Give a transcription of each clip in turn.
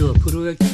ではプロ野球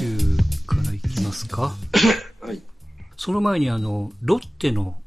からいきますか。はい。その前にあの、ロッテの、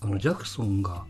あの、ジャクソンが、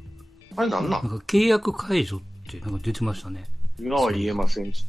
あれなんななんんか契約解除ってなんか出てましたね。今は言えませんち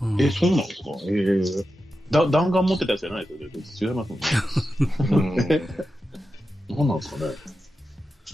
うん、え、そうなんですか？ええだ、弾丸持ってたやつじゃないですよね？違いますもんね。うん。何なんですかね？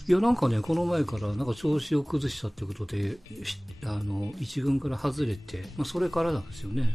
いや、なんかね、この前からなんか調子を崩したってことで、しあの、一軍から外れて、まあ、それからなんですよね。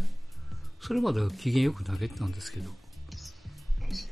それまでは機嫌よく投げてたんですけど。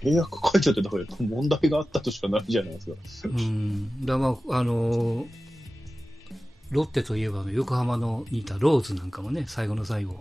契約解除ってだから問題があったとしかないじゃないですか。うん。だまあ、あのーロッテといえば横浜のにいたローズなんかもね、最後の最後、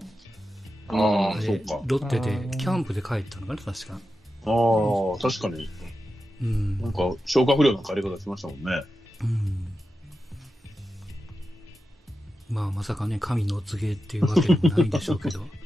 ああ、れそうか。ロッテでキャンプで帰ったのかな、確か。ああ、確かに。うん。なんか、消化不良の帰り方しましたもんね。うん。まあ、まさかね、神のお告げっていうわけでもないんでしょうけど。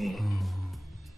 うんうん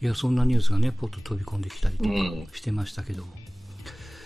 いや、そんなニュースがね、ポッと飛び込んできたりとかうんしてましたけども。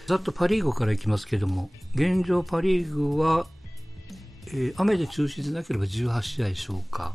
ざっとパ・リーグからいきますけども、現状パ・リーグは、えー雨で中止でなければ18試合消化。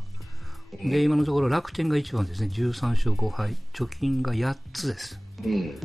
で、今のところ楽天が1番ですね、13勝5敗。貯金が8つです。うん。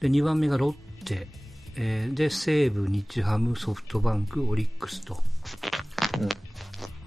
で、2番目がロッテ。えーで、西武、日ハム、ソフトバンク、オリックスと。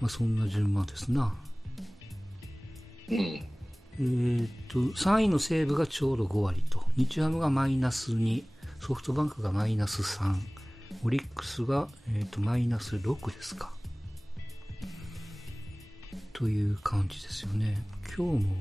まあ、そんな順番ですな。うん。えーっと、3位の西武がちょうど5割と、日ハムがマイナス2、ソフトバンクがマイナス3、オリックスが、えーっとマイナス6ですか。という感じですよね。今日も、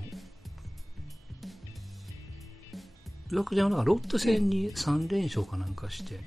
楽天はなんかロッテ戦に3連勝かなんかして、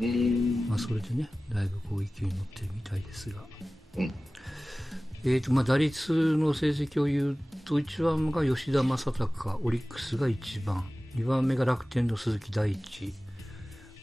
うん。まあ、それでね、だいぶこう勢いに乗ってるみたいですが。うん。えーとまあ、打率の成績を言うと1番が吉田正尚オリックスが1番。2番目が楽天の鈴木大地。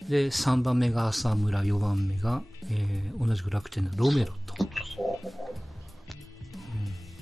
で3番目が浅村4番目が、えー同じく楽天のロメロと、う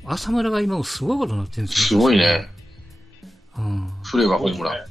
ん。浅村が今もすごいことになってるんですすよごいね。うん、フレがホームラ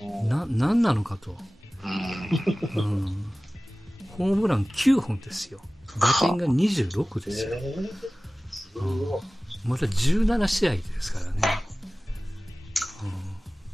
ン。な何なのかと、うん。うん、ホームラン9本ですよ。打点が26ですよまた17試合ですからね。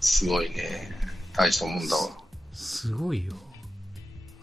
すごいね。大したもんだわ。すごいよ。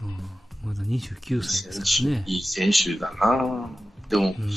うん、まだ29歳ですからね。いい選手だなでも、うん、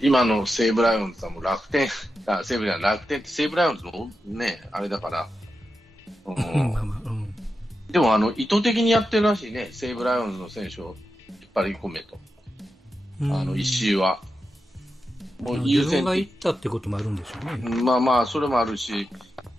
今の西武ライオンズはもう楽天、あ、西武じゃ楽天って西武ライオンズのね、あれだから、ううんまあまあ、うん。でもあの意図的にやってるらしいね、西武ライオンズの選手を引っ張り込めと、うんあの一周は。もう自優先分が行的ったってこともあるんでしょうね。まあまあ、それもあるし、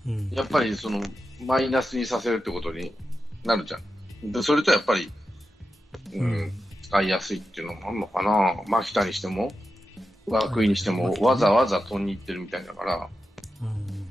うん。やっぱりそのマイナスにさせるってことになるじゃん。でそれとやっぱり、うんうん使いやすいっていうのもあるのかな、牧田にしても、涌井にしても、わざわざ飛んに行ってるみたいだから、うん。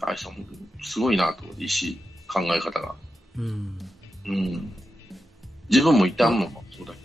大しすごいなと思って、石考え方が。うん。うん。自分もいたもん、そうだけ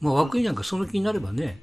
まあ、涌井なんかその気になればね、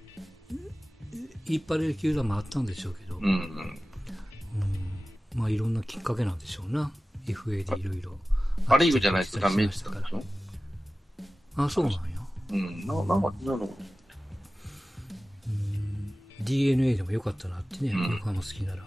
引っ張れる球団もあったんでしょうけど、うんうん。うんまあ、いろんなきっかけなんでしょうな。FA でいろいろ。パ・リーグじゃないとダメって言ったか。あ、そうなんや。うん。ななんか、なんか、うん DNA でもよかったなってね、うん横浜好きなら。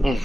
うん。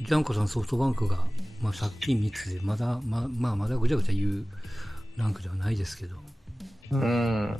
ジャンコさんソフトバンクが、まあ、借金3つでまだ、ままあ、まだぐちゃぐちゃ言うランクではないですけど、うん、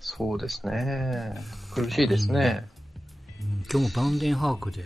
そうですね。苦しいですね。うん今日もバンデンハークで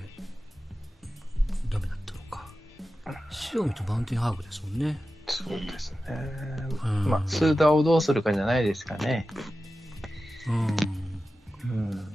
ダメだったのか塩見とバンデンハークですもんね、そうですね。うんまあ、スーダーをどうするかじゃないですかね。うんうん。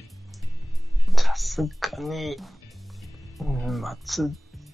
さすがに、うん、松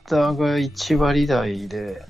田が1割台で、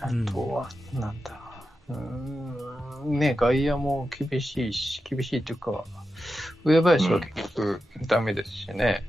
あとは、なんだ、うん、ね、外野も厳しいし、厳しいというか、上林は結局ダメですしね。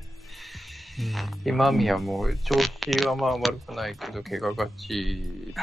今宮も調子はまあ悪くないけど、怪我がち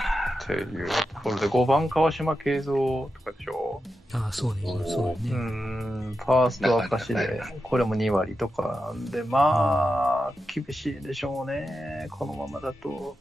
っていうところで、5番川島慶三とかでしょ？ああそうね。そううね、ん、ファースト明石で、これも2割とかなんで、まあ、厳しいでしょうね、このままだと。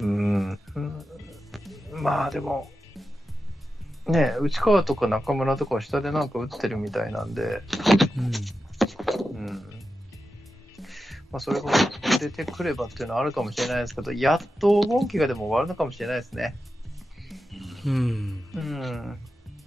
うん、うん。まあでも、ね、内川とか中村とかは下でなんか打ってるみたいなんで、うん。うん。まあ、それが出てくればっていうのはあるかもしれないですけど、やっと黄金期がでも終わるのかもしれないですね。うん。うん。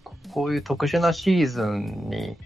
ここういう特殊なシーズンに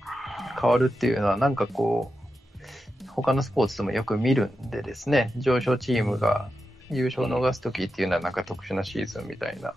変わるっていうのは、なんかこう、他のスポーツでもよく見るんでですね、上昇チームが優勝を逃すときっていうのはなんか特殊なシーズンみたいな。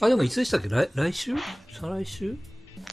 あ、でもいつでしたっけ？来来週？再来週？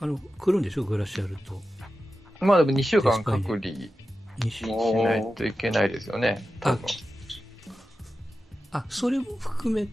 あの、来るんでしょ？グラシアルと。まあでも2週間隔離し2週。ないといけないですよね、多分。あ、それも含め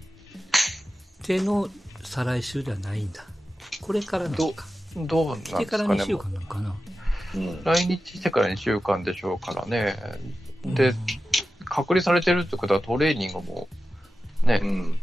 ての再来週ではないんだ。これからなのか。どうなんです来てから2週かね。間なのかな。うん。来日してから2週間でしょうからね。でうん、隔離されてるってことはトレーニングもね、うん。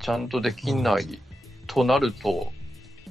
ちゃんとできないとなると、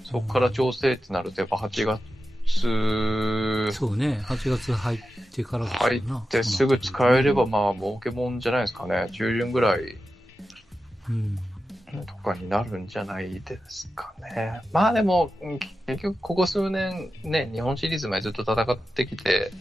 そこから調整ってなると、やっぱ8月そうね、8月入ってからです入。ってすぐ使えれば、まあ、儲けもんじゃないですかね。中旬ぐらいうん。とかになるんじゃないですかね。まあでも、うん結局ここ数年ね、日本シリーズまでずっと戦ってきて、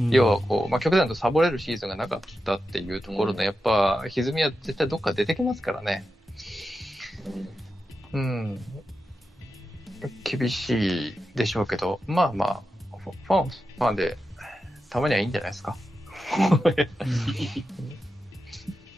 うん要はこう、まあ極端とサボれるシーズンがなかったっていうところの、うんやっぱ歪みは絶対どっか出てきますからね。うん。厳しいでしょうけど、まあまあ、ファン、ファンで、たまにはいいんじゃないですか。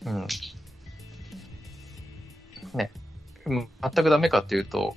うん。ね。うん全くダメかっていうと、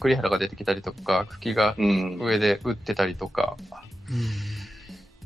栗原が出てきたりとか、久喜がうん。上で打ってたりとかうん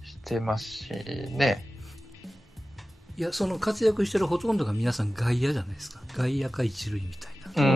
してますしね。いや、その活躍してるほとんどが皆さん外野じゃないですか。外野か一塁みたいな。う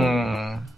ん。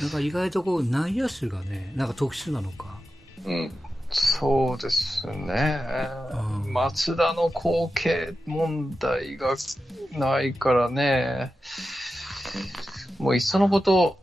なんか意外とこう内野手がね、なんか特殊なのか。うん。そうですね。うん松田の後継問題がないからね。もういっそのこと、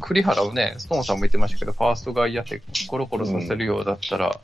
栗原をね、ストーンさんも言ってましたけど、ファースト外野ってコロコロさせるようだったら、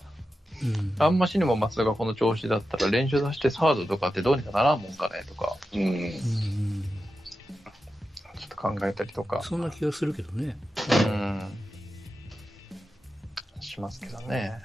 うん。あんましにも松田がこの調子だったら練習させてサードとかってどうにかならんもんかねとか、うん。うんうん。ちょっと考えたりとか、そんな気がするけどね。うん、しますけどね。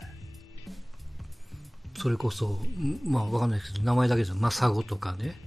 それこそ、んまあわかんないですけど、名前だけじゃ、マサゴとかね。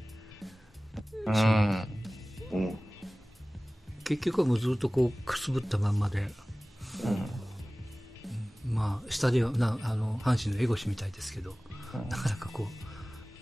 うん。うん。結局はもうずっとこう、くすぶったまんまで、まあ、下では、なあの、阪神のエゴシみたいですけど、うんなかなかこ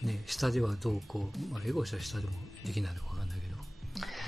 う、ね、下ではどうこう、まあ、エゴシは下でもできないのかわかんないけど、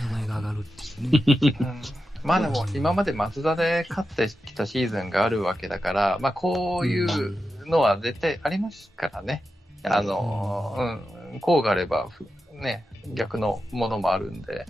名前が上がるっていうね。うんまあでも、今まで松田で勝ってきたシーズンがあるわけだから、まあこういうのは絶対ありますからね。あの、うん、こうがあれば、ふね、逆のものもあるんで、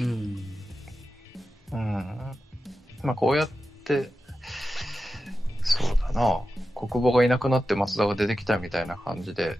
うん。うん。まあこうやって、そうだな、国母がいなくなって松田が出てきたみたいな感じで、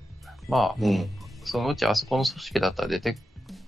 まあ、うん。そのうちあそこの組織だったら出て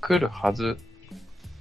くるはず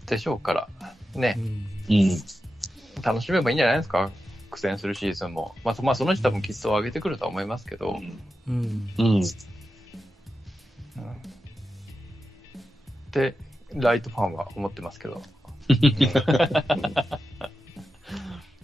でしょうから、ねう。ん。うん。楽しめばいいんじゃないですか？苦戦するシーズンも。まあ、そまあ、その人多分きっと上げてくるとは思いますけど、うん。うん。で、ライトファンは思ってますけど。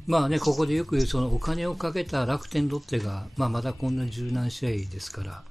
まあね、ここでよく言う、そのお金をかけた楽天ロッテが、まあまだこんな十何試合ですから、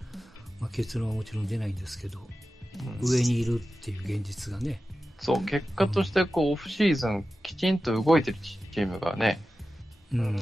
まあ結論はもちろん出ないんですけど、上にいるっていう現実がね、そう、結果としてこう、オフシーズンきちんと動いてるチームがね、うん。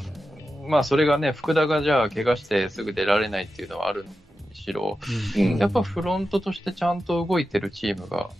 まあそれがね、福田がじゃあ怪我してすぐ出られないっていうのはあるにしろ、うん。やっぱフロントとしてちゃんと動いてるチームが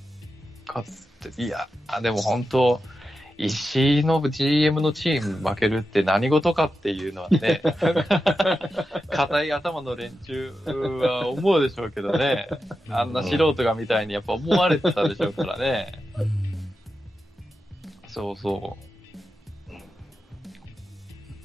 勝って、いや、でも本当、石井の GM のチーム負けるって何事かっていうのはね、硬い頭の連中は思うでしょうけどね、あんな素人がみたいにやっぱ思われてたでしょうからね。うんそうそ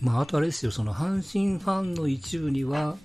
まあ、あとあれですよ、その阪神ファンの一部には、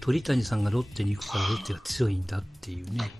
鳥谷さんがロッテに行くからロッテが強いんだっていうね。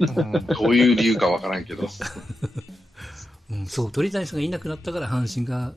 う。うんどういう理由かわからんけど。うん、そう、鳥谷さんがいなくなったから阪神が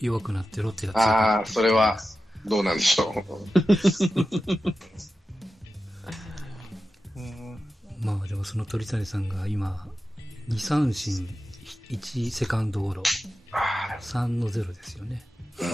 弱くなってロッテが強くなっああ、それは、どうなんでしょう。まあでもその鳥谷さんが今、2三振、1セカンドゴロ。あ3の0ですよね。ー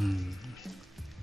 うん。うん。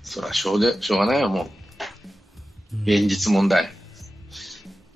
そら、しょうで、しょうがないよ、もう。うん現実問題。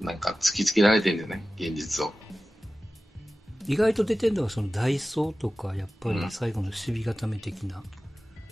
なんか突きつけられてんだよね、現実を。意外と出てるのはそのダイソーとか、やっぱりうん最後の守備固め的な、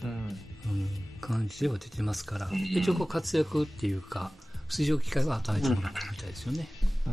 うん。うん、感じでは出てますから、ん一応こう活躍っていうか、出場機会は与えてもらったみたいですよね。うん。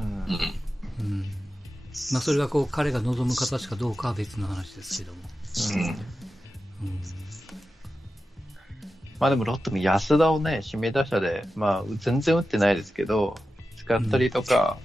うん。まあそれがこう彼が望む形かどうかは別の話ですけども。うん。うん。まあでもロッテも安田をね、指名打者で、まあ全然打ってないですけど、使ったりとか、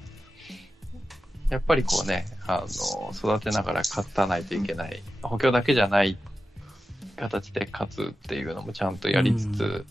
やっぱりこうね、あの、育てながら勝たないといけない。補強だけじゃない形で勝つっていうのもちゃんとやりつつ、うん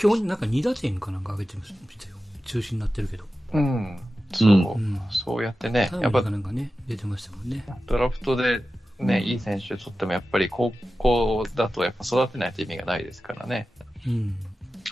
今日なんか2打点かなんか上げてましたよ。中止になってるけど。うん、そう、うんそうやってねやっぱかなんかね、出てましたもんね。ドラフトでね、いい選手取ってもやっぱり高校だとやっぱ育てないと意味がないですからね。うん。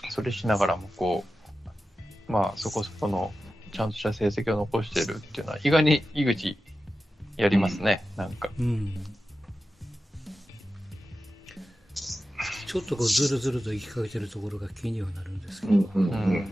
それしながらもこう、まあそこそこのちゃんとした成績を残してるっていうのは意外に井口やりますね、なんか。うん。ちょっとこうずるずると行きかけてるところが気にはなるんですけど。うん。うん。ううんん。うん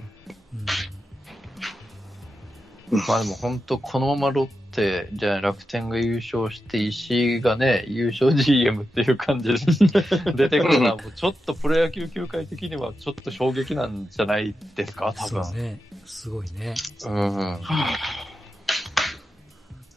まあでも本当このままロッテ、じゃあ楽天が優勝して石井がね、優勝 GM っていう感じで 出てくるのはもうちょっとプロ野球球界的にはちょっと衝撃なんじゃないですか、多分。そうね。すごいね。うん。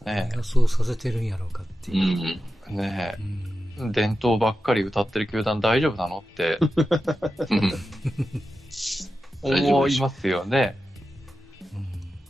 ねがそうさせてるんやろうかってういう。ん。え、ねうん。え、伝統ばっかり歌ってる球団大丈夫なのってうん。思いますよね。うん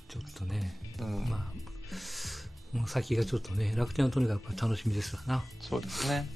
ちょっとね、うん、まあ、もう先がちょっとね、楽天はとにかく楽しみですわな。そうですね。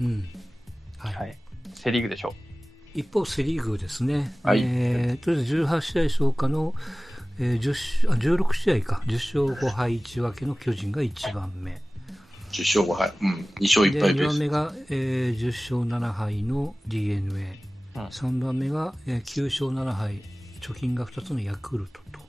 うん。はい。はい。セリーグでしょ一方、セ・リーグですね、はい。えーとりあえず18試合消化の、えー10しあ16試合か、10勝5敗1分けの巨人が1番目、10勝5敗。うん。2勝で1敗2番。目が、えー10勝7敗の d n a うん。3番目が、えー9勝7敗、貯金が2つのヤクルトと、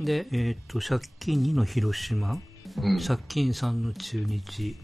で、えーと借金2の広島、うん。借金3の中日、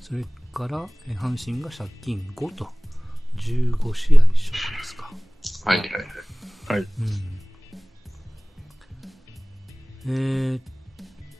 それから、えー阪神が借金5と、15試合消化ですか。はいはいはい。はい。うんえーっ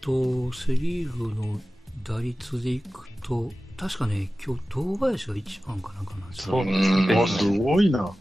と、セ・リーグの打率でいくと、確かね、今日、堂林が1番かなんかなんですよ。そうですうんね。あ、すごいな。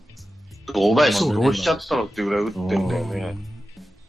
大林どうしちゃったのっていうぐらい打ってんだよね。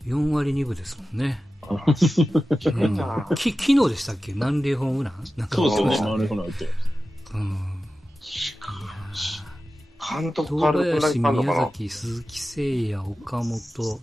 4割2分ですもんね。ううん昨日でしたっけ？満塁ホームラン？なんかそうですよね、打ちましたマネコナって。うん。監督堂変わ宮崎、鈴木誠也、岡本、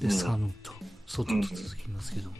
で、うん佐野と、外と続きますけども。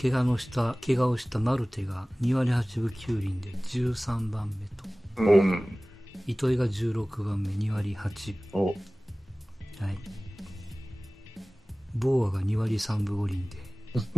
怪我のした、怪我をしたマルテが2割8分9厘で13番目と、うん。糸井が16番目2割8お分。はい。ボーアが2割3分5厘で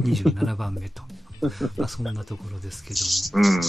27番目と。まあそんなところですけども。うん。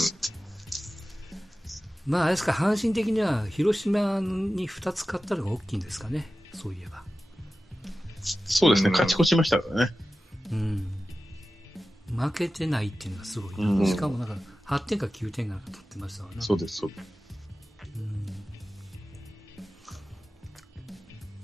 まあ、あれですか、阪神的には広島に2つ勝ったのが大きいんですかね、そういえば。そうですね、うん勝ち越しましたからね。うん。負けてないっていうのがすごいな、うんしかもなんか、8点か9点かなんか取ってましたわな。そうです、そうです。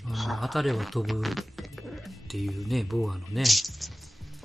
うん。あの当たれば飛ぶっていうね、ボーアのね、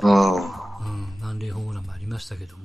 うん。うん、満塁ホームランもありましたけども。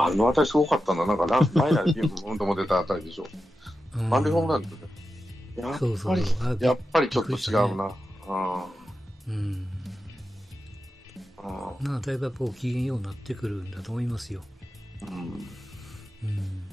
あのあたりすごかったんだ。なんかラ、前らにピンポンとも出たあたりでしょ。うん満塁ホームランってね。やっそうそうぱり、あやっぱりちょっと違うな。うん。うん。うんまあ、だいぶやっぱ機嫌ようになってくるんだと思いますよ。うん。うん。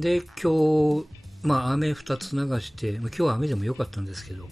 で、今日、まあ、雨2つ流して、まあ、今日は雨でも良かったんですけど、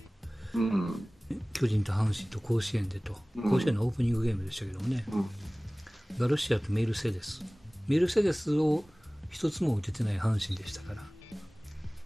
うん。巨人と阪神と甲子園でと、うん甲子園のオープニングゲームでしたけどもね、うん。ガルシアとメルセデス。メルセデスを一つも打ててない阪神でしたから。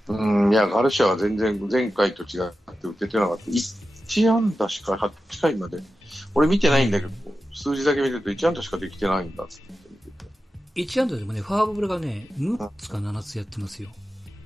うん、いや、ガルシアは全然前回と違って打ててなかった。1安打しか、8回まで。俺見てないんだけど、数字だけ見てると1安打しかできてないんだって見てて。1安打でもね、フォアボールがね、6つか7つやってますよ。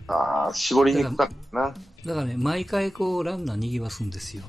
ああ、絞りにくかったな。だからね、毎回こう、ランナー逃げますんですよ。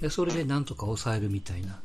でそれでなんとか抑えるみたいな。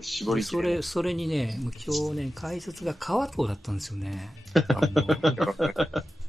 絞りそれ、それにね、もう今日ね、解説が川藤だったんですよね。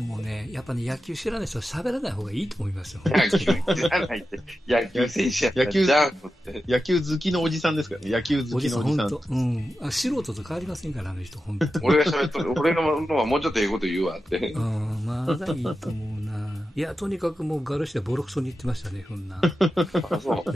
もうね、やっぱね、野球知らない人は喋らない方がいいと思いますよ。野球知らないって、野球選手やったら野球じゃあって。野球好きのおじさんですからね。野球好おじさん、きのおじさん。本当うん。あ素人と変わりませんから、あの人、本当俺が喋っとる、俺ののはもうちょっとええこと言うわって。うん、まだいいと思うな。いや、とにかくもうガルシアボロクソに言ってましたね、そんな。あ、そう。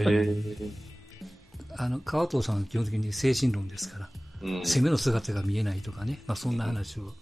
あの、川藤さんは基本的に精神論ですから、うん。攻めの姿が見えないとかね、まあそんな話を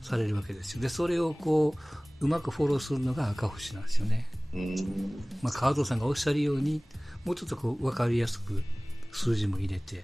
されるわけですよ。で、それをこう、うまくフォローするのが赤星なんですよね。うん。まあ、川藤さんがおっしゃるように、もうちょっとこう分かりやすく数字も入れて、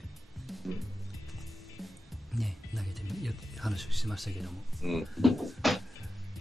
ね、投げてみや話をしてましたけども、うん。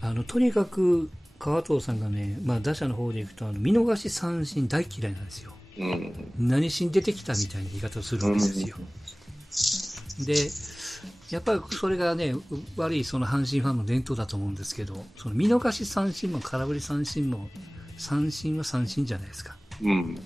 あのとにかく川藤さんがね、まあ、打者の方でいくとあの見逃し三振大嫌いなんですよ。うん。何しに出てきたみたいな言い方をするわけですよ。で、やっぱりそれがね、う悪いその阪神ファンの伝統だと思うんですけど、その見逃し三振も空振り三振も、三振は三振じゃないですか。うん。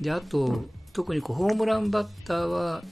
で、あと、特にこうホームランバッターは、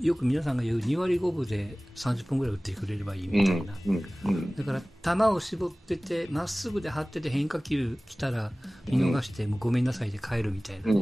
よく皆さんが言う2割5分で30本ぐらい打ってくれればいいうんみたいな。。うん。うん。だから、球を絞ってて、まっすぐで張ってて変化球来たら見逃して、もうごめんなさいで帰るみたいな。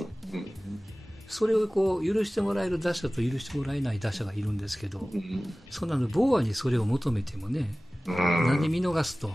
それをこう許してもらえる打者と許してもらえない打者がいるんですけど、うん。そんなの、ボーアにそれを求めてもね、なんで見逃すと。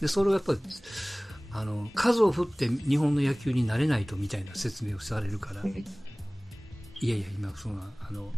で、それをやっぱり、あの、数を振って日本の野球になれないとみたいな説明をされるから、うんいやいや、今、その、あの、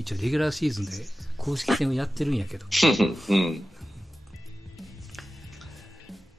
一応レギュラーシーズンで公式戦をやってるんやけど、うん。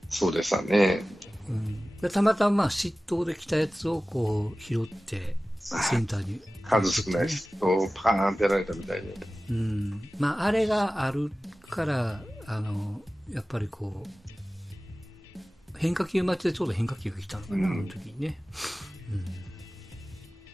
そうでしたね。うん、でたまたままあ失投で来たやつをこう拾って、センターに。数少ない人をパーンってやられたみたいで。うん。まあ、あれがあるから、あの、やっぱりこう、変化球待ちでちょうど変化球が来たのかな、うんあの時にね。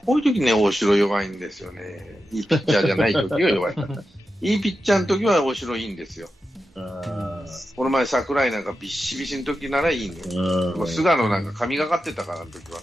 こういう時ね、大城弱いんですよね。いいピッチャーじゃない時は弱い。いいピッチャーの時は大城いいんですよ。あこの前桜井なんかビッシビシの時ならいいんですよ。ーもう菅野なんか神がかってたから、あの時は。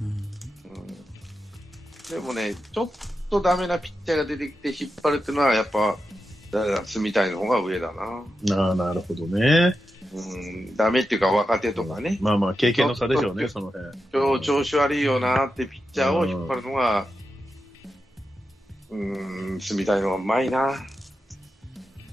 うん。うんでもね、ちょっとダメなピッチャーが出てきて引っ張るっていうのは、やっぱ、住みたいの方が上だな。なあなるほどね。うん、ダメっていうか若手とかね、まあまあ、経験の差でしょうね、その辺。今日調子悪いよなってピッチャーを引っ張るのが、うん、住みたいのがうまいな。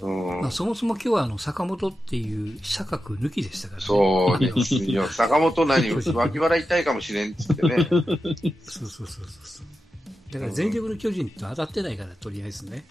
うんまあ、、そもそも今日はあの坂本っていう社格抜きでしたからね。そうですよ。坂本何、脇腹痛いかもしれんっつってね。そうそうそうそうそう。だから全力の巨人と当たってないから、とりあえずね。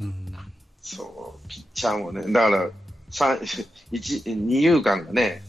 うん。そう、ピッチャーもね、だから、二遊間がね、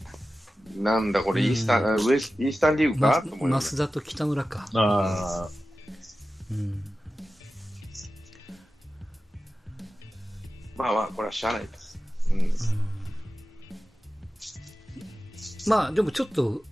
なんだこれ、イースタン、うんウエスイースタンリーグまかと思いま増田と北村か。ああ、うん。まあまあ、これはしゃあないです。うん、まあ、でもちょっと、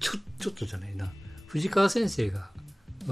ちょ、ちょっとじゃないな。藤川先生が、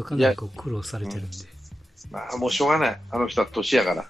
かなりこう苦労されてるんで。まあ、もうしょうがない。あの人は年やから。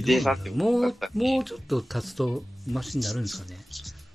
点差ってもうもうちょっと経つと、マシになるんですかね？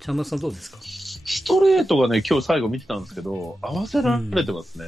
ちゃんまつさんどうですか？ストレートがね、今日最後見てたんですけど、合わせられてますね。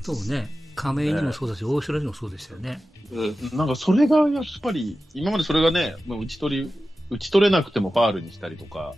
そうね。亀井にもそうだし、大城にもそうでしたよね。うん、なんかそれがやっぱり、今までそれがね、もう打ち取り、打ち取れなくてもファールにしたりとか、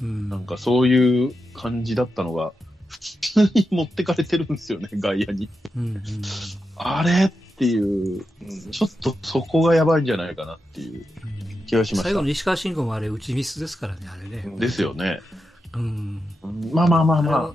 うん。なんかそういう感じだったのが、普通に持ってかれてるんですよね、外野に。うんうん。あれっていう、うんちょっとそこがやばいんじゃないかなっていううん気がしました最後の。石川慎吾もあれ、打ちミスですからね、あれね。ですよね。うん。うんまあまあまあまあ、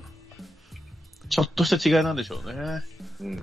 ちょっとした違いなんでしょうね。うん、うん。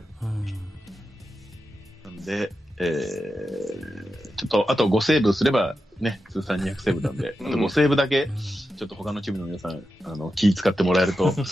なんで、えー、ちょっと、あと5セーブすれば、ね、通算200セーブなんで、あと5セーブだけ、ちょっと他のチームの皆さん、あの、気使ってもらえると、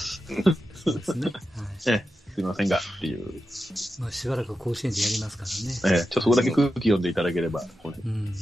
そうですね。はい。ね、すいませんが、っていう、まあ、しばらく甲子園でやりますからね。えー、ちょっとそこだけ空気読んでいただければ、うん。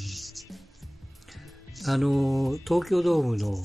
あの、東京ドームの、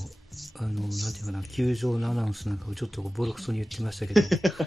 あの、なんていうかな、球場のアナウンスなんかをちょっとボロクソに言ってましたけど、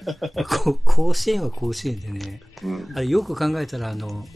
こ甲子園は甲子園でね、うん、あれよく考えたら、あの、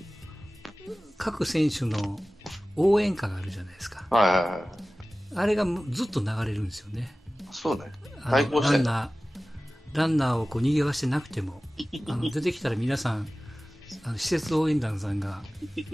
各選手の応援歌があるじゃないですか。はいはいはい。あれがずっと流れるんですよね。そうね。あの対抗してランナランナーをこう逃げはしてなくても、あの出てきたら皆さん、あの施設応援団さんが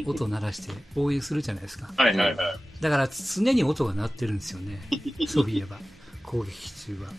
音を鳴らして応援するじゃないですか。はいはいはい。だから常に音が鳴ってるんですよね。そういえば、攻撃中は。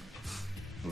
う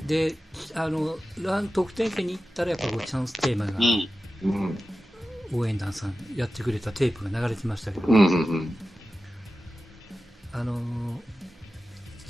んで、あの、ラン、得点圏に行ったらやっぱこうチャンステーマが。応援団さんやってくれたテープが流れてましたけど、うん。うん。あのー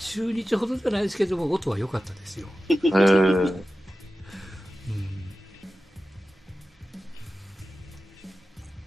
中日ほどじゃないですけども、音は良かったですよ。えー、うん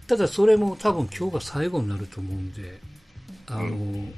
ただそれも多分今日が最後になると思うんで、あのー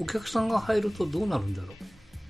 お客さんが入るとどうなるんだろう？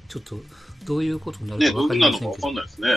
ちょっとどういうことになるね、か分かりませんけどなのかわかん。ないですね。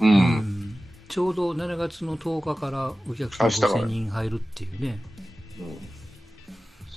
う。うんんちょうど7月の10日からお客さん明日から5000人入るっていうね。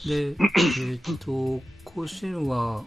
で、えーっと、甲子園は、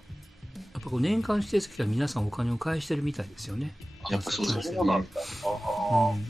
やっぱこう年間指定席は皆さんお金を返してるみたいですよね。やっぱそうだそうなんだ。あうん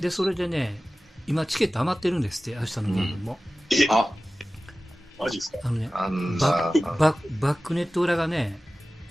で、それでね、今チケット余ってるんですって、明日のゲームも。あ、あ、マジですか？あのね、バな。ババックネット裏がね、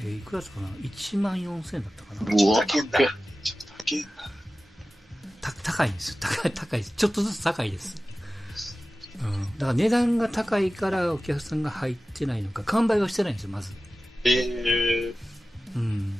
えーいくらだったかな ?1 万4000円だったかな？うわ、高いんだ。ちょっと高いんだ。た高いんですよ。高い、高いです。ちょっとずつ高いです。うん。だから値段が高いからお客さんが入ってないのか、完売はしてないんですよ、まず。えうん。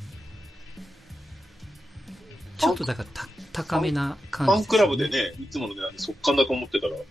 ちょっとだからた高めなー、感じファンクラブでね、いつもの値段で速乾だと思ってたら、う。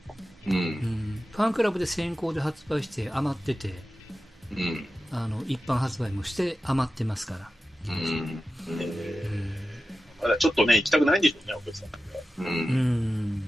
うんん。ファンクラブで先行で発売して余ってて、うん。あの、一般発売もして余ってますから。うん。えー、まだちょっとね、行きたくないんでしょうね、お客さんが。う。うんん。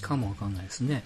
かもわかんないですね。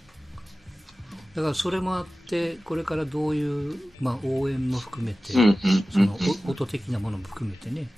だからそれもあって、これからどういう、まあ、応援も含めて、うん。そのお音的なものも含めてね、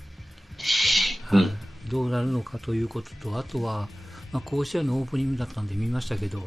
はいどうなるのかということと、あとは、まあ、甲子園のオープニングだったんで見ましたけど、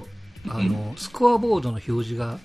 あのスコアボードの表示が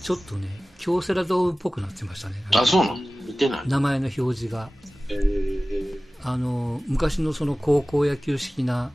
ちょっとね、京セラドームっぽくなってましたね。あ、そうなの？見てない。名前の表示が。えー、あの昔のその高校野球式な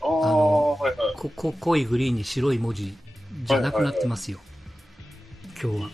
ああ、のはいはい。ここ濃いグリーンに白い文字じゃなくなってますよ、今日は。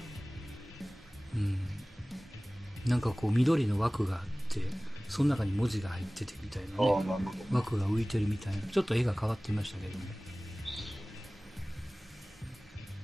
うん。なんかこう緑の枠があって、その中に文字が入っててみたいなね。な。枠が浮いてるみたいな。ちょっと絵が変わってましたけどね。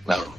なるほど。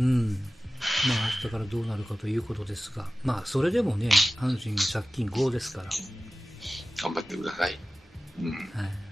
うん。まあ明日からどうなるかということですが、まあそれでもね、阪神借金5ですから。頑張ってください。うん。はい。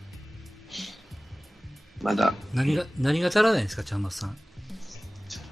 まだ、何が、何が足らないんですか、ちゃんまつさん。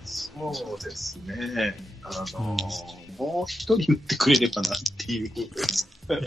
そうですね。あのーもう一人打ってくれればなっていう。結 局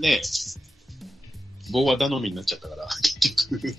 ね、棒は頼みになっちゃったから、結局、一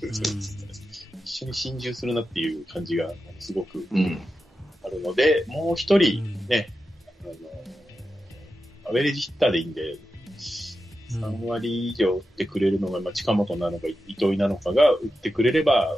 緒に心中するなっていう感じがすごくうん。あるので、もう一う人ん。ね、あのーアベレージヒッターでいいんで、うん3割以上打ってくれるのが、まあ、近本なのか糸井なのかが打ってくれれば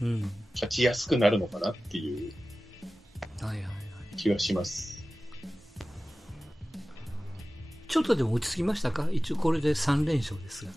うん。勝ちやすくなるのかなっていうはいはいはい。気がします。ちょっとでも落ち着きましたか？一応これで3連勝ですが。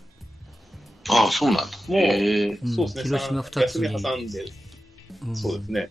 ああ、そうなんだ。もうそうですね。広島さ2つに休み挟んで、うんそうですね。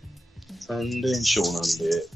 3連勝なんで、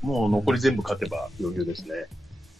もう残り全部勝てば余裕ですね。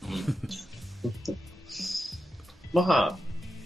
まあ、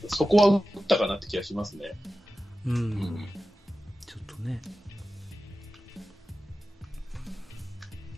そこは打ったかなって気がしますね。うん。うん。ちょっとね。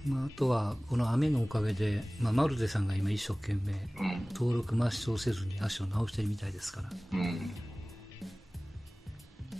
まあ、あとは、この雨のおかげで、まあ、マルテさんが今一生懸命うん。登録抹消せずに足を直してるみたいですから、うん。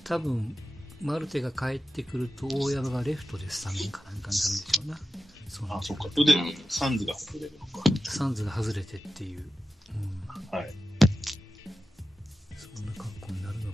多分、マルテが帰ってくると、大山がレフトでスタメンかなんかになるんでしょうな。そうなあ、んそうか。それで、サンズが外れるのか。サンズが外れてっていう、うん、はい。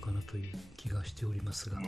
かなという気がしておりますが。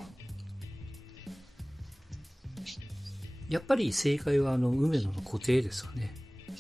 やっぱり正解はあの梅野の固定ですよね。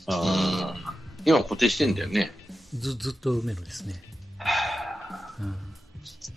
あ今固定してんだよね。ずずっと梅野ですね。うんー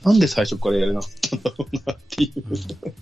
なんで最初からやれなかったんだろうなっていう。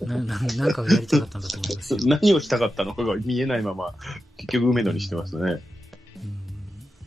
うん、なななんかをやりたかったんだと思いますよ。何をしたかったのかが見えないまま、結局梅野にしてますね。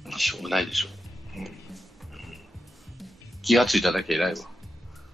うんしょうがないでしょう。うん気がついただけ偉いわ。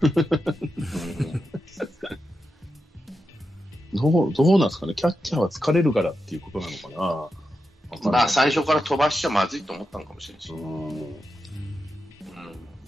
う んどう、どうなんですかね？キャッチャーは疲れるからっていうことなのかまあ、最初から飛ばしちゃまずいと思ったのかもしれないし、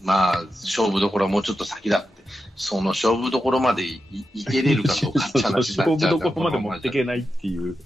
まあ、勝負どころはもうちょっと先だって、その勝負どころまでいいけれるかどうかって話になっちゃう勝負どころまで持っていけないっていう。うん。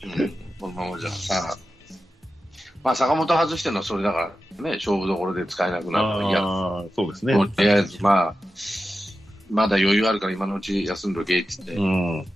このままじゃ。さ、まあ、坂本外してるのはそれだからね、勝負どころで使えなくなるのいや、ああ、そうですね。とりあえず、まあ、まだ余裕あるから今のうち休んどけって言って、うん。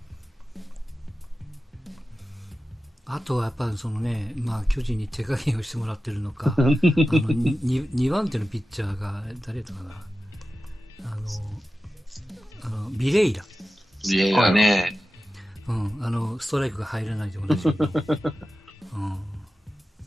あとはやっぱりそのね、まあ、巨人に手加減をしてもらってるのか、あの 2, 番手のピッチャーが、誰だったかな、あの、あのビレイラ、いやいやね、うん、あのストライクが入らないで同じみの、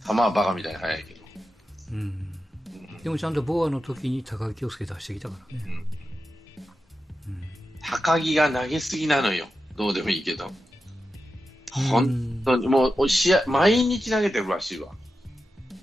球はバカみたいに速いけど、うん。うん、でもちゃんとボアの時に高木京介出してきたからね、高木が投げすぎなのよ、どうでもいいけど、うん本当にもう試合、毎日投げてるらしいわ、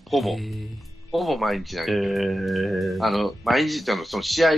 ほぼえ、ーほぼ毎日投げえてる。ー、あの、毎日っていうのはその試合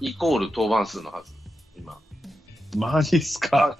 イコール登板数のはず、今。マジっすか？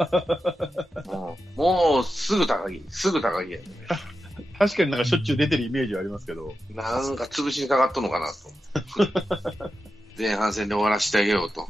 もうもうすぐ高木、すぐ高木やね。確かになんかしょっちゅう出てるイメージはありますけど。なんか潰しにかかっとんのかなと。前半戦で終わらせてあげようと。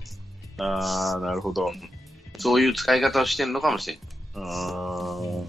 ああ、なるほど。そういう使い方をしてんのかもしれん。あー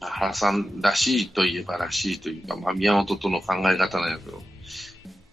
原さんらしいといえばらしいというか、まあ、宮本との考え方なんやけど、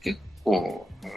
結構、うん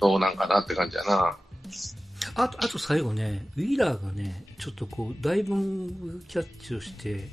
どうなんかなって感じやな。あとあと最後ね、ウィーラーがね、ちょっとこう、ダイブンキャッチをして、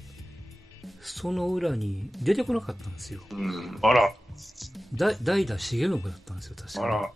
その裏に出てこなかったんですよ。うん。あら、だ代打重信だったんですよ、確かあら。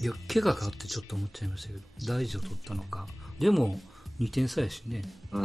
いや、怪我かってちょっと思っちゃいましたけど、大事を取ったのか。でも、2点差やしね。うん。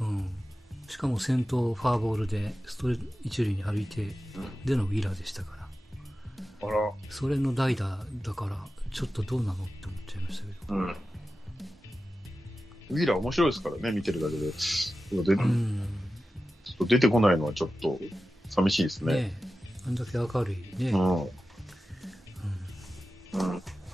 うん。しかも先頭ファーボールで、ストレ一塁に歩いて、でのウィーラーでしたから。あら。それの代打だから、ちょっとどうなのって思っちゃいましたけど。うん。ウィーラー面白いですからね、見てるだけで。でうん。ちょっと出てこないのはちょっと寂しいですね。ねえあんだけ明るいね、うん。うん。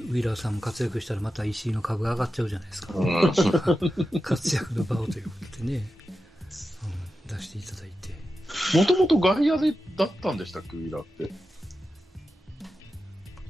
ウィーラーさんも活躍したらまた石井の株が上がっちゃうじゃないですか。うん。活躍の場をということでね、うん、出していただいて。もともと外野でだったんでしたっけ、ウィーラーって。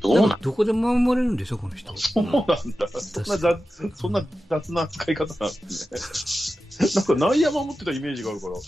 どうなん？どこでも守れるんでしょ、この人。そうなんだ。そんな雑、そんな雑な使い方なんですね。なんか内野守ってたイメージがあるから、あ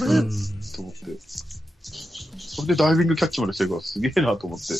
れ、うんと思って。それでダイビングキャッチまでしてるからすげえなと思って。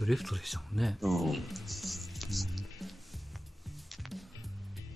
うん、レフトでしたもんね。うん。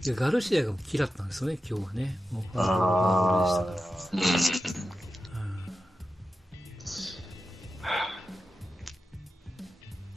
いやガルシアが嫌ったんですよね、今日はね。もうファーボールファーボールでしたから。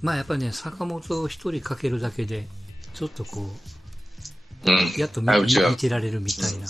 まあやっぱりね、坂本を一人かけるだけで、ちょっとこうん。う、やっと見見てられるみたいな、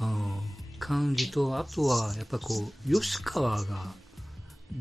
うん、感じと、あとはやっぱこう、吉川が、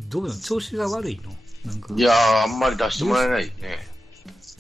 どうなの？調子が悪いの？なんか、ねいやー、あんまり出してもらえないね。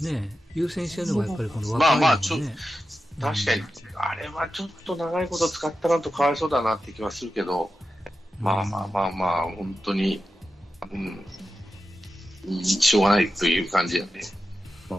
え優先してるのがやっぱりこのま若いのがあまあちょね。確かに、あれはちょっと長いこと使ったなとかわいそうだなって気はするけど、まあまあまあまあ、本当に、うん、しょうがないという感じやね。あ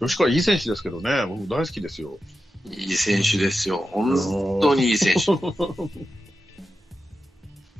吉川いい選手ですけどね、僕大好きですよ。いい選手ですよ。本当にいい選手。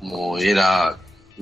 もうエラ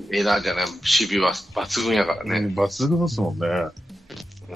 ー、エラーじゃない、守備は抜群やからうんね。抜群ですもんね。う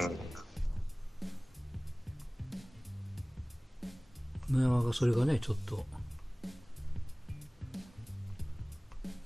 ん。野山がそれがね、ちょっと、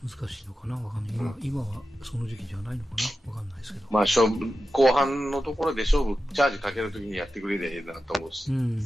難しいのかな？わかんない。今今はその時期じゃないのかな？わかんないですけど。まあ勝負、後半のところで勝負、チャージかけるときにやってくれりゃいいなと思うしう。ん。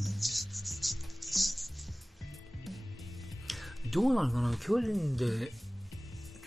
どうなのかな？巨人で、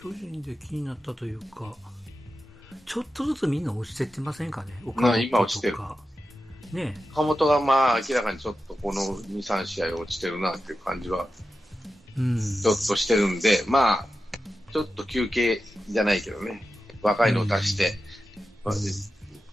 巨人で気になったというか、ちょっとずつみんな落ちてってませんかね？岡本今落ちてる。ね岡本がまあ明らかにちょっとこの2、3試合落ちてるなっていう感じはうん。ちょっとしてるんで、まあ、ちょっと休憩じゃないけどね、若いのを出して、まあ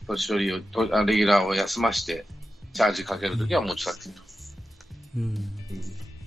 年寄りを、とあレギュラーを休まして、チャージかけるときは持ち去ってるうん。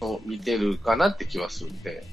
と、見てるかなって気はするんで、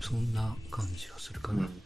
そんな感じがするかな。うん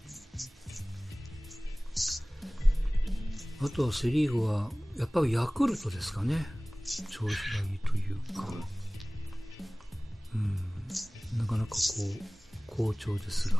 あとはセ・リーグは、やっぱりヤクルトですかね。調子がいいというか。うん。なかなかこう、好調ですが。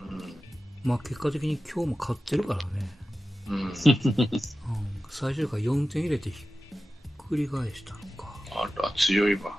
うん。まあ結果的に今日も勝ってるからね。うん。うん。最終回4点入れてひっくり返したのか。あら、強いわ。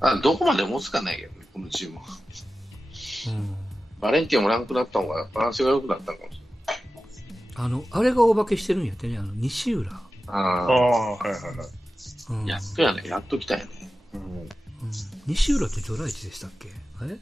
うあどこまで持つかないけどね、このチームは。ん。うん。バレンティンもランクだった方がバランスが良くなったのかもしあの、あれがお化けしてるんやってね、あの、西浦。ああ、はいはいはい。うん。あ、やっとやね、やっと来たよね。うん、うん西浦ってドライチでしたっけ？あれ？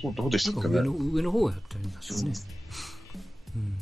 そう、どうでしなんか上の、たっけね。上の方やったんですよね。うん。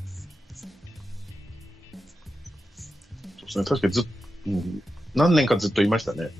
そうですね確かにずっ、うん、何年かずっといましたね。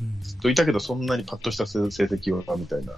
うんずっといたけど、そんなにパッとした成成績は、みたいな。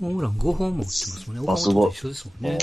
ホームラン5本も打ってますもんね。あすごい一緒ですもんね。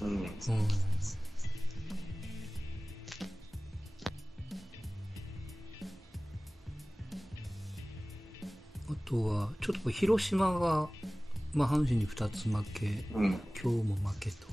うん。うん。とは、ちょっと広島が、まあ、阪神に2つ負け、うん。今日も負けと。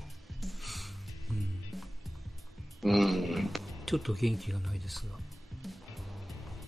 うん。うん。ちょっと元気がないですが。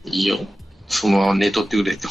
いいよ。そのまま寝とってくれと。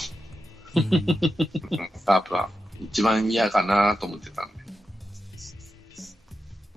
うん、うんカープは一番嫌かなと思ってたんで。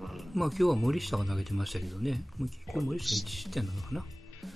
うんまあ今日は森下が投げてましたけどね。もう今日森下1失点なのかな。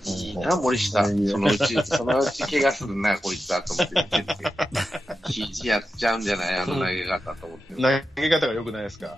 いいな、森下。そのうち、そのうち怪我するな、こいつだと思って見てて。肘やっちゃうんじゃないあの投げ方と思って。投げ方が良くないですか？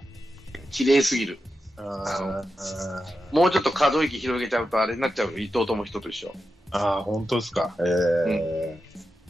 綺麗すぎる。あーもうちょっと可動域広げちゃうとあれになっちゃうよ。伊藤智人と一緒。あー、本当ですか？え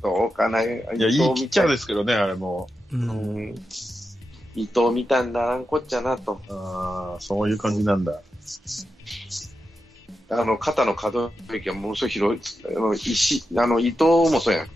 どうかな。いや、いいピッチャーですけどね、あれも。伊藤見たんだらんこっちゃなと。ああ、そういう感じなんだ。あの、肩の可動域がものすごい広い。あの、石、あの、伊藤もそうやん。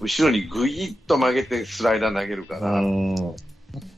後ろにぐいっと曲げてスライダー投げるから、うん。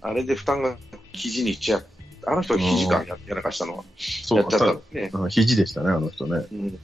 あれで負担が肘にいっちゃう。あの人肘かややらかしたのは。そうやっちゃったのね。た肘でしたね、あの人ね。うん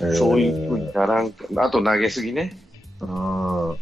えーそういう風にならんか。あと投げすぎね。あー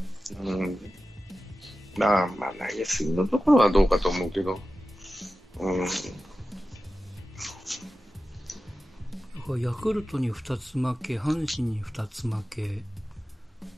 うん。まあ、まあ、投げすぎのところはどうかと思うけど。うん。ヤクルトに2つ負け、阪神に2つ負け、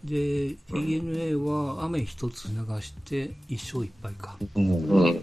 で、DNA は雨1つ流して1勝1敗か。うんうん。うん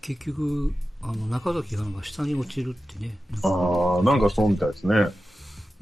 結局、あの中崎がなんか下に落ちるってね。なんかああ、なんかそうみたいですね。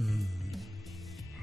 うん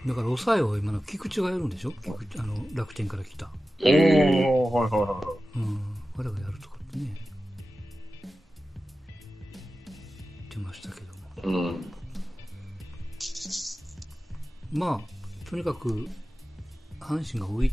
だから抑えを今の菊池がやるんでしょ？菊池あの楽天から来た。おおはいはいはうん。彼がやるとかってね。ってましたけども。うん。まあ、とにかく、阪神が置い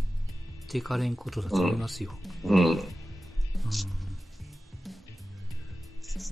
てかれんことだと思いますよ。うん。うん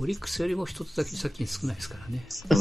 オリックスよりも一つだけ借金少ないですからね。う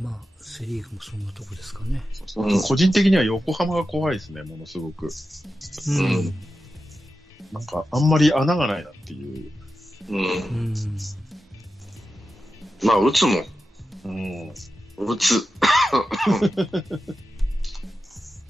ん。まあ、セ・リーグもそんなとこですかね。うん個人的には横浜が怖いですね、ものすごく。うん。なんか、あんまり穴がないなっていう。うん。うん。まあ、打つもうん。ん。打つ。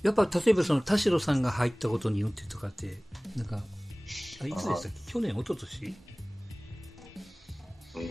やっぱ、例えばその田代さんが入ったことによってとかって、なんか、あいつでしたっけ？去年、一昨年？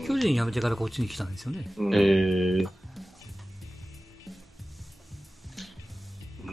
巨人辞めてからこっちに来たんですよね。うんえー、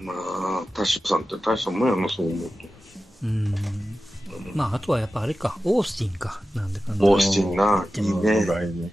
まあ、田代さんって大したもんやな、そう思うと。うん。まあ、あとはやっぱあれか、オースティンか。なんでかんだオースティンな、いいうんね。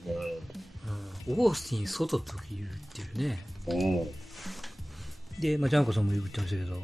オースティン外と言うっていうね。うん。で、まあ、ジャンコさんも言ってましたけど、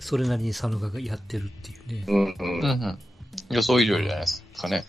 それなりに佐野がやってるっていうね。うんう。うんんうん。予想以上じゃないですかね。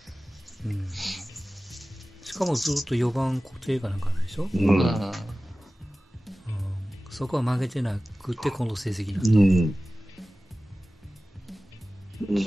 うん。しかもずっと4番固定かなんかなんでしょ、う。うんん。うん、そこは負けてなくて、この成績なんだ。うん。うん。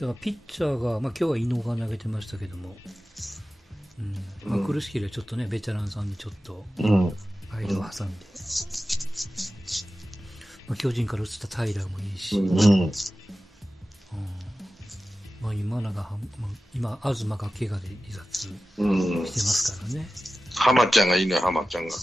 だからピッチャーが、まあ今日は伊野が投げてましたけども、うんまあ、うん苦しければちょっとね、ベテランさんにちょっとうん。間を挟んで、まあ、巨人から移ったタイラーもいいし、うんうん。うんまあ、今永今、東が怪我で離脱うんしてますからね。浜ちゃんがいいのよ、浜ちゃんが。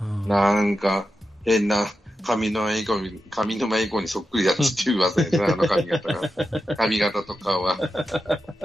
うん、なんか、変な、上沼恵子に、上沼恵子にそっくりだっていう噂ですね、あの髪型が。髪型と顔は。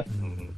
うん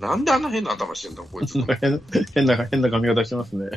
なんであんな変な頭してんだ、こいつ。う ん変変な、変な髪型してますね。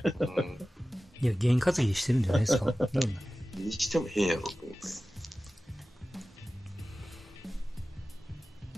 いや、験担ぎしてるんじゃないですか？にしても変やろと思って。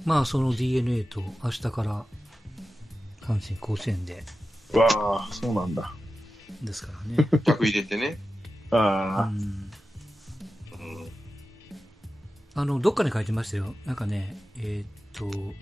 まあ、その DNA と明日から阪神甲子園で、わあ、そうなんだ。ですからね。客入れてね。うああ、ん、うんあの、どっかに書いてましたよ。なんかね、えーっと、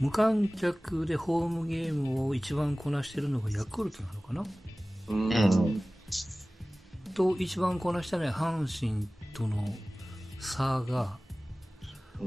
無観客でホームゲームを一番こなしてるのがヤクルトなのかな？うんうんと、一番こなしたのは阪神との差が、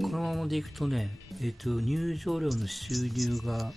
このままでいくとね、えーっと、入場料の収入が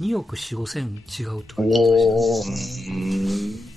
2億4、5千違うとか言ってま。したね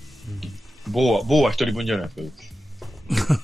うは、棒は一人分じゃないですか。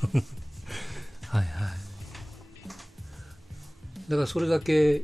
はいはい。だからそれだけ、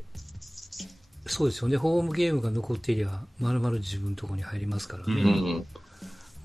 そうですよね、ホームゲームが残っていりゃ、まるまる自分のところに入りますからね。うん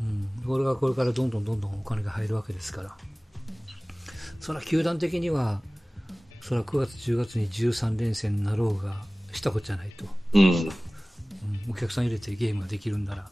うん。これがこれからどんどんどんどんお金が入るわけですから。それは球団的には、それは9月、10月に13連戦になろうが、したことじゃないと。うんうん、お客さん入れてゲームができるんなら、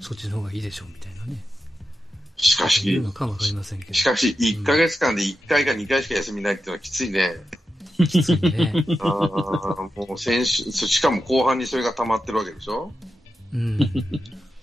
そっちの方がいいでしょうみたいなね。しかいうしの、かもわかりませんけど。しかし、1ヶ月間で1回か2回しか休みないっていうのはきついね。きついね。あーもう先週、そしかも後半にそれが溜まってるわけでしょ？うん。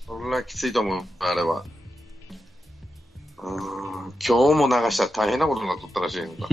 それはきついと思う、あれは。うーん今日も流したら大変なことになっとったらしいのか。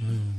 うん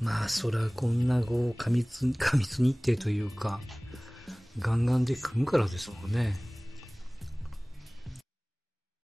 まあ、それはこんなこう過密過密日程というか、ガンガンで組むからですもんね。